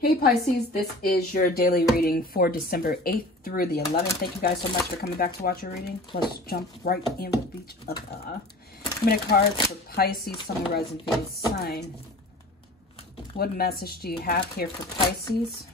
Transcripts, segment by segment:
Hey Pisces, this is your daily reading for December 8th through the 11th. Thank you guys so much for coming back to watch your reading. Let's jump right in with each other. I'm going to card for Pisces, Sun, Rising, Venus sign. What message do you have here for Pisces?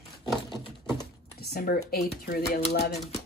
December 8th through the 11th.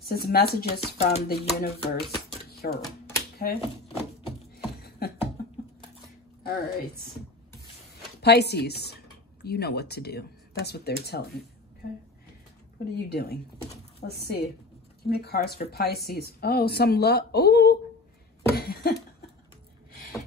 Since messages from the universe here. Okay. All right. Pisces, you know what to do. That's what they're telling you. Okay. What are you doing? Let's see. Give me cards for Pisces. Oh, some love. Oh.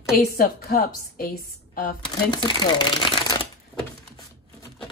Ace of Cups, Ace of Pentacles.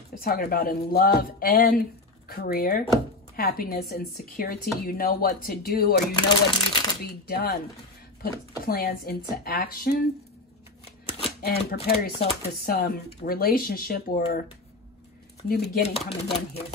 They're talking about in love and career, happiness and security. You know what to do or you know what needs to be done. Put plans into action and prepare yourself for some relationship or new beginning coming in here.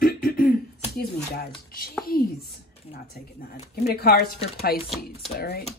Excuse me, guys. Jeez. You're not taking that. Give me the cards for Pisces, all right?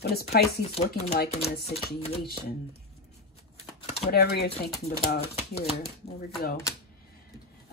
What is Pisces looking like in this situation? Whatever you're thinking about here. There we go.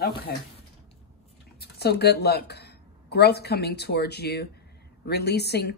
Okay. So good luck. Growth coming towards you. Releasing...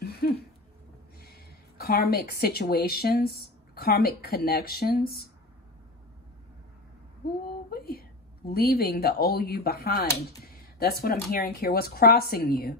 karmic situations, karmic connections. Ooh, leaving the old you behind. That's what I'm hearing here. What's crossing you?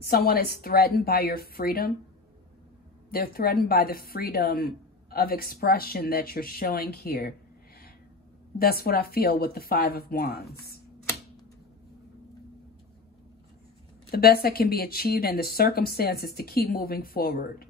Someone is threatened by your freedom. They're threatened by the freedom of expression that you're showing here. That's what I feel with the Five of Wands. The best that can be achieved in the circumstances to keep moving forward.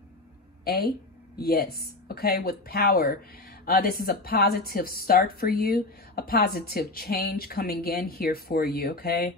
A, yes. Okay, with power. Uh, this is a positive start for you, a positive change coming in here for you, okay?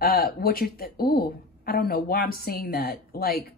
Uh, what you're, th ooh, I don't know why I'm seeing that. Like,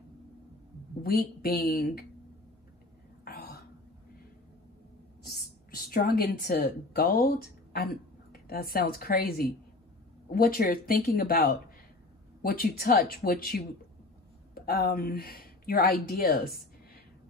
weak being oh, strung into gold. I'm, that sounds crazy. What you're thinking about what you touch, what you, um, your ideas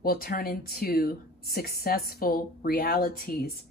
will turn into successful realities.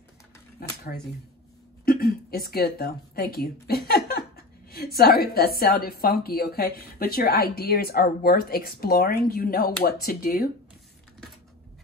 That's crazy. it's good though. Thank you. Sorry if that sounded funky, okay? But your ideas are worth exploring. You know what to do.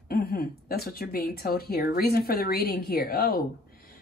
Mm -hmm. That's what you're being told here. Reason for the reading here. Oh,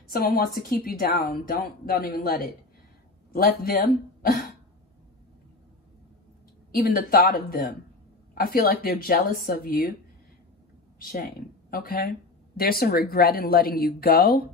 someone wants to keep you down. Don't don't even let it. Let them even the thought of them. I feel like they're jealous of you. Shame, okay? There's some regret in letting you go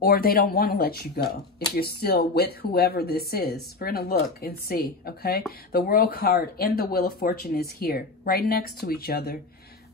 or they don't want to let you go if you're still with whoever this is. We're going to look and see, okay? The World card and the Wheel of Fortune is here, right next to each other,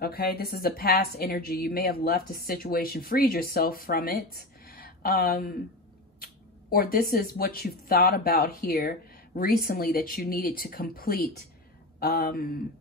okay? This is the past energy. You may have left a situation, freed yourself from it, um, or this is what you thought about here recently that you needed to complete. Um,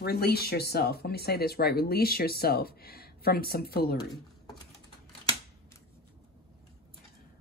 release yourself. Let me say this right. Release yourself from some foolery.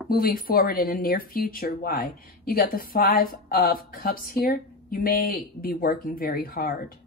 Moving forward in the near future. Why? You got the five of cups here. You may be working very hard.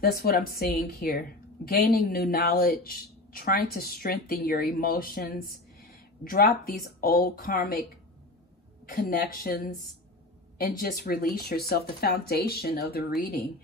That's what I'm seeing here. Gaining new knowledge, trying to strengthen your emotions. Drop these old karmic connections and just release yourself. The foundation of the reading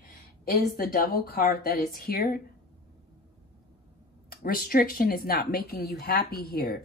is the Devil card that is here. Restriction is not making you happy here.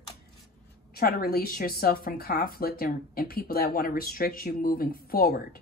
Try to release yourself from conflict and, and people that want to restrict you moving forward.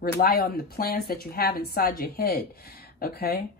Rely on the plans that you have inside your head, okay?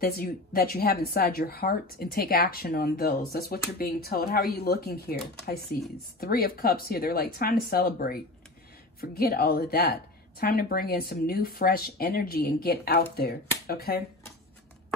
That you, that you have inside your heart and take action on those. That's what you're being told. How are you looking here, Pisces? Three of Cups here. They're like, time to celebrate. Forget all of that. Time to bring in some new, fresh energy and get out there, okay?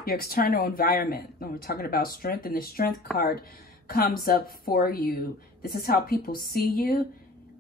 Your external environment. We're talking about strength, and the strength card comes up for you. This is how people see you.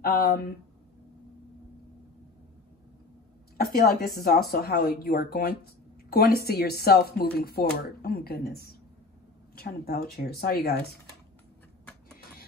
Um, I feel like this is also how you are going going to see yourself moving forward. Oh my goodness. I'm trying to belch here. Sorry, you guys.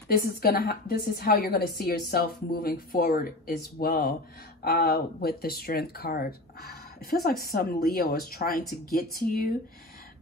this is gonna this is how you're gonna see yourself moving forward as well uh, with the strength card. It feels like some Leo is trying to get to you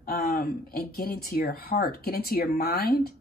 um, and get into your heart, get into your mind.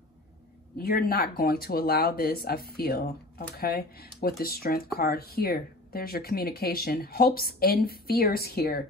You're not going to allow this, I feel, okay? With the strength card here. There's your communication. Hopes and fears here.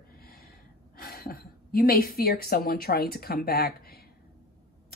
you may fear someone trying to come back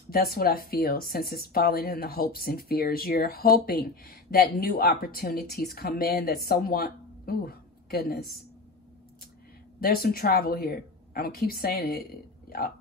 that's what I feel since it's falling in the hopes and fears. You're hoping that new opportunities come in, that someone, oh, goodness. There's some travel here. I'm going to keep saying it.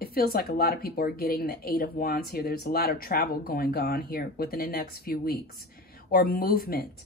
It feels like a lot of people are getting the Eight of Wands here. There's a lot of travel going on here within the next few weeks. Or movement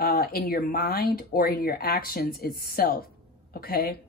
uh, in your mind or in your actions itself. Okay?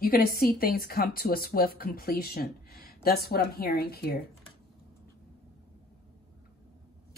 You're going to see things come to a swift completion. That's what I'm hearing here.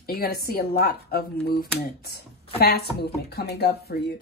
You're going to see a lot of movement, fast movement coming up for you.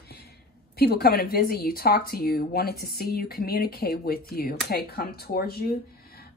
People coming to visit you, talk to you, wanting to see you, communicate with you, okay? Come towards you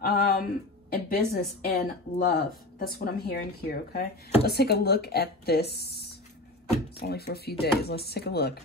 um, in business and love. That's what I'm hearing here, okay? Let's take a look at this. It's only for a few days. Let's take a look.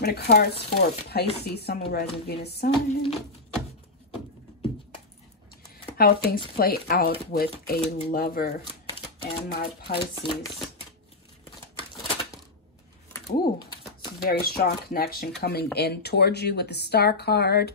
I'm going cards for Pisces, Sun, Rising, Venus, Sun how things play out with a lover and my Pisces. Ooh, it's a very strong connection coming in towards you with the star card.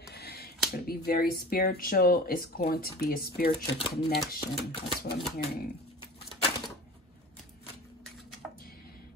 It's going to be very spiritual. It's going to be a spiritual connection. That's what I'm hearing.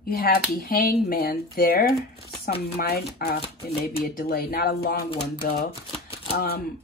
You have the hangman there. Some might, uh, it may be a delay. Not a long one, though. Um,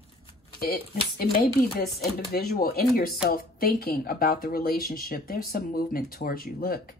it, it may be this individual in yourself thinking about the relationship. There's some movement towards you. Look,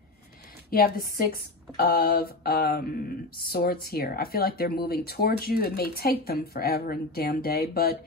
you have the six of um, swords here. I feel like they're moving towards you. It may take them forever and damn day, but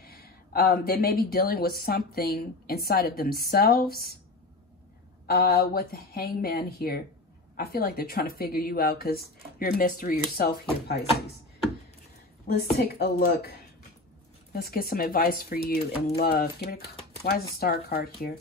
um, they may be dealing with something inside of themselves uh, with the hangman here. I feel like they're trying to figure you out because you're a mystery yourself here, Pisces. Let's take a look Let's get some advice for you in love. Give me a, why is a star card here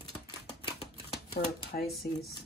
for Pisces?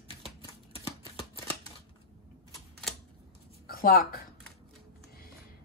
Clock.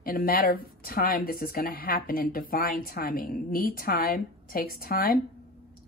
In a matter of time, this is going to happen in divine timing. Need time, takes time.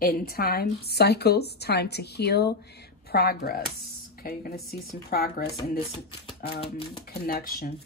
In time, cycles, time to heal, progress. Okay, you're going to see some progress in this um, connection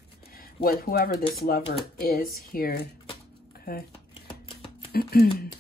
with whoever this lover is here. Okay.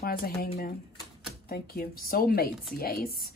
Why is a hangman? Thank you. Soulmates, yes.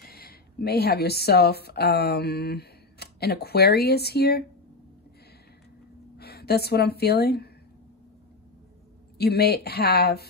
You may have yourself um, an Aquarius here. That's what I'm feeling. You may have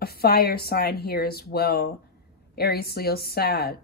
a fire sign here as well. Aries, Leo, Sag.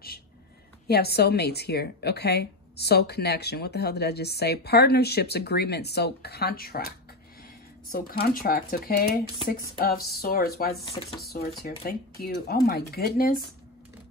You have soulmates here, okay? Soul connection. What the hell did I just say? Partnerships, agreement, soul contract. So contract, okay? Six of swords. Why is the six of swords here? Thank you. Oh my goodness.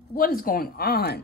What is going on?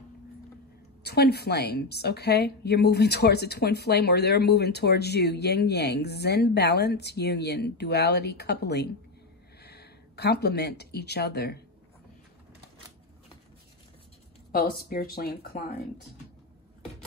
Twin flames, okay? You're moving towards a twin flame or they're moving towards you. Yin yang, zen, balance, union, duality, coupling. Complement each other. Both spiritually inclined.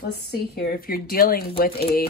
Let's see here. If you're dealing with a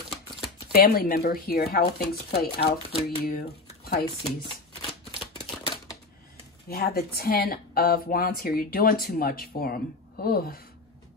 family member here, how things play out for you, Pisces. You have the Ten of Wands here. You're doing too much for them. Ooh,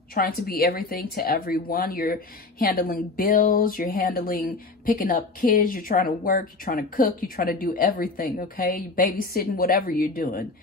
trying to be everything to everyone. You're handling bills. You're handling picking up kids. You're trying to work. You're trying to cook. You're trying to do everything, okay? You're babysitting, whatever you're doing.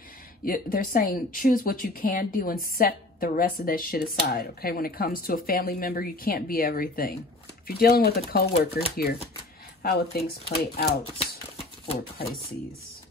They're saying choose what you can do and set the rest of that shit aside, okay? When it comes to a family member, you can't be everything. If you're dealing with a coworker here, how would things play out for Pisces?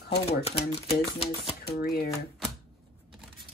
Coworker in business, career.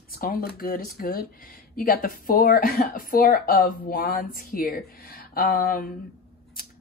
It's to look good. It's good. You got the four, four of wands here. Um,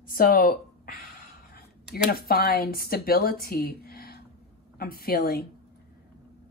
so you're to find stability, I'm feeling,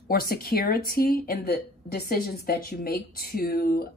or security in the decisions that you make to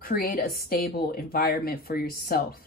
create a stable environment for yourself.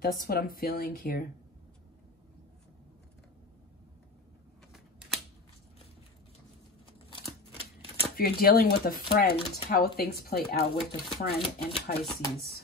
That's what I'm feeling here. If you're dealing with a friend, how will things play out with a friend and Pisces?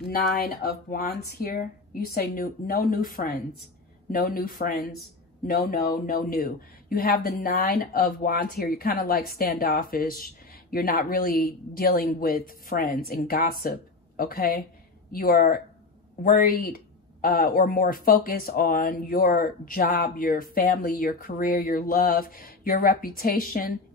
Nine of Wands here. You say new, no new friends. No new friends. No, no, no new. You have the Nine of Wands here. You're kind of like standoffish. You're not really dealing with friends and gossip, okay? You are worried uh, or more focused on your job, your family, your career, your love, your reputation.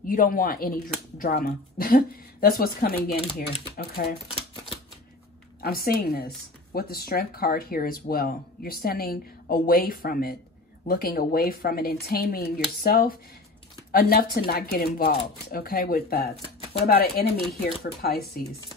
You don't want any dr drama. That's what's coming in here, okay? I'm seeing this with the strength card here as well. You're standing away from it, looking away from it and taming yourself enough to not get involved, okay, with that. What about an enemy here for Pisces?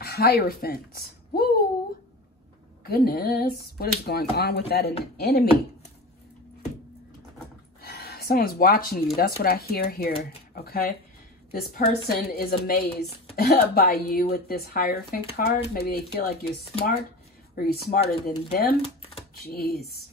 Hierophant. Woo! Goodness. What is going on with that an enemy? Someone's watching you. That's what I hear here, okay? This person is amazed by you with this Hierophant card. Maybe they feel like you're smart or you're smarter than them. Jeez.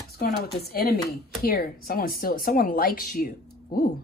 What's going on with this enemy here? Someone still, someone likes you. Ooh,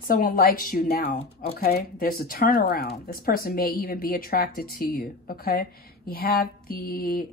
someone likes you now, okay? There's a turnaround. This person may even be attracted to you, okay? You have the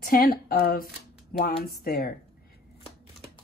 10 of wands there.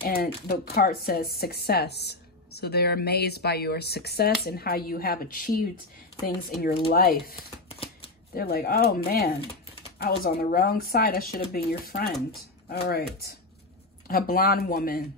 And the card says success. So they're amazed by your success and how you have achieved things in your life. They're like, oh man, I was on the wrong side. I should have been your friend. All right. A blonde woman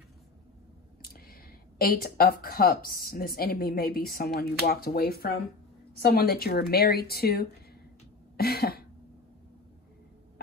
Eight of Cups. This enemy may be someone you walked away from. Someone that you were married to. I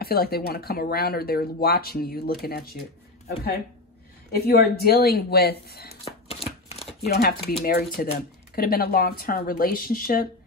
feel like they want to come around or they're watching you, looking at you. Okay? If you are dealing with, you don't have to be married to them. Could have been a long-term relationship,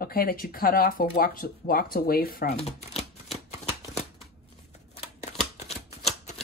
okay, that you cut off or walked, walked away from.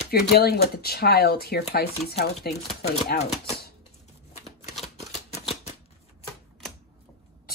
If you're dealing with a child here, Pisces, how things play out.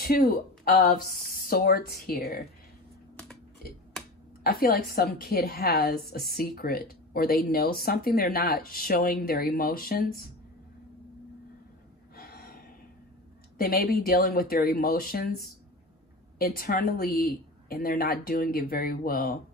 two of swords here. I feel like some kid has a secret or they know something. They're not showing their emotions. They may be dealing with their emotions internally and they're not doing it very well.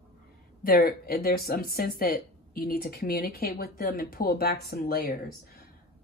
There, there's some sense that you need to communicate with them and pull back some layers.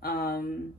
Um,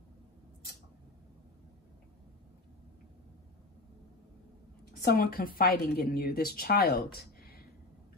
someone confiding in you, this child.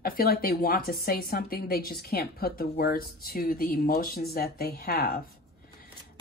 I feel like they want to say something. They just can't put the words to the emotions that they have.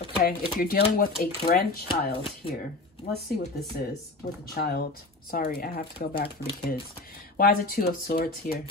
Okay, if you're dealing with a grandchild here, let's see what this is with the child. Sorry, I have to go back for the kids. Why is it two of swords here?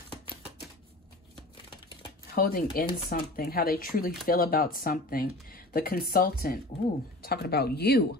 Holding in something, how they truly feel about something. The consultant, ooh, talking about you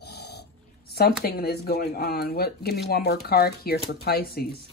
something is going on. What? Give me one more card here for Pisces.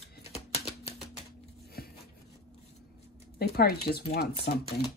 They probably just want something.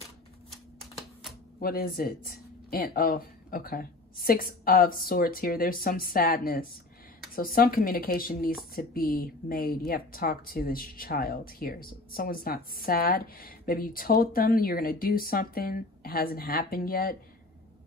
What is it? And oh, okay. Six of swords here. There's some sadness. So some communication needs to be made. You have to talk to this child here. So someone's not sad. Maybe you told them you're going to do something. It hasn't happened yet.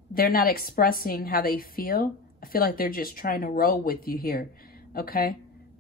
They're not expressing how they feel. I feel like they're just trying to roll with you here, okay?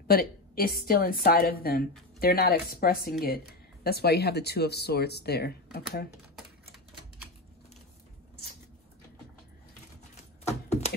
But it, it's still inside of them. They're not expressing it. That's why you have the Two of Swords there, okay?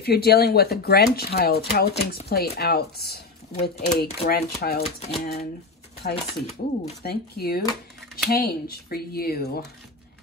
If you're dealing with a grandchild, how things play out with a grandchild and Pisces? Ooh, thank you. Change for you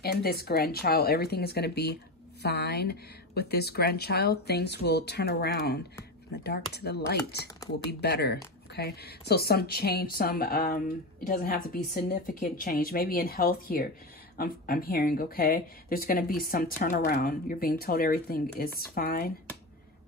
and this grandchild. Everything is going to be fine with this grandchild, things will turn around from the dark to the light. will be better, okay? So some change, some, um, it doesn't have to be significant change. Maybe in health here, I'm, I'm hearing, okay? There's going to be some turnaround. You're being told everything is fine.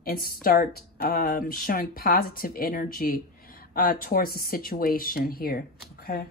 And start um, showing positive energy uh, towards the situation here, okay?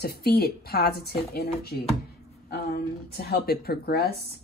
To feed it positive energy, um, to help it progress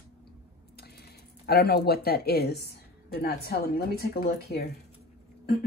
I don't know what that is. They're not telling me. Let me take a look here. For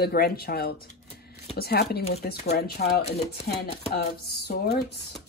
the grandchild. What's happening with this grandchild and the Ten of Swords?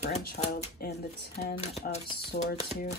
Grandchild and the Ten of Swords here.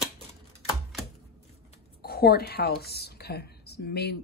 Courthouse. Okay. May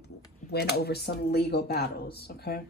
win over some legal battles. Okay.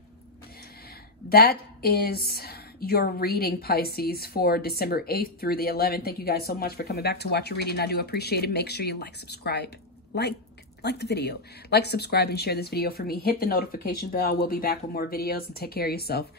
That is your reading, Pisces, for December 8th through the 11th. Thank you guys so much for coming back to watch your reading. I do appreciate it. Make sure you like, subscribe, like, like the video. Like, subscribe, and share this video for me. Hit the notification bell. We'll be back with more videos, and take care of yourself.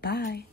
Bye.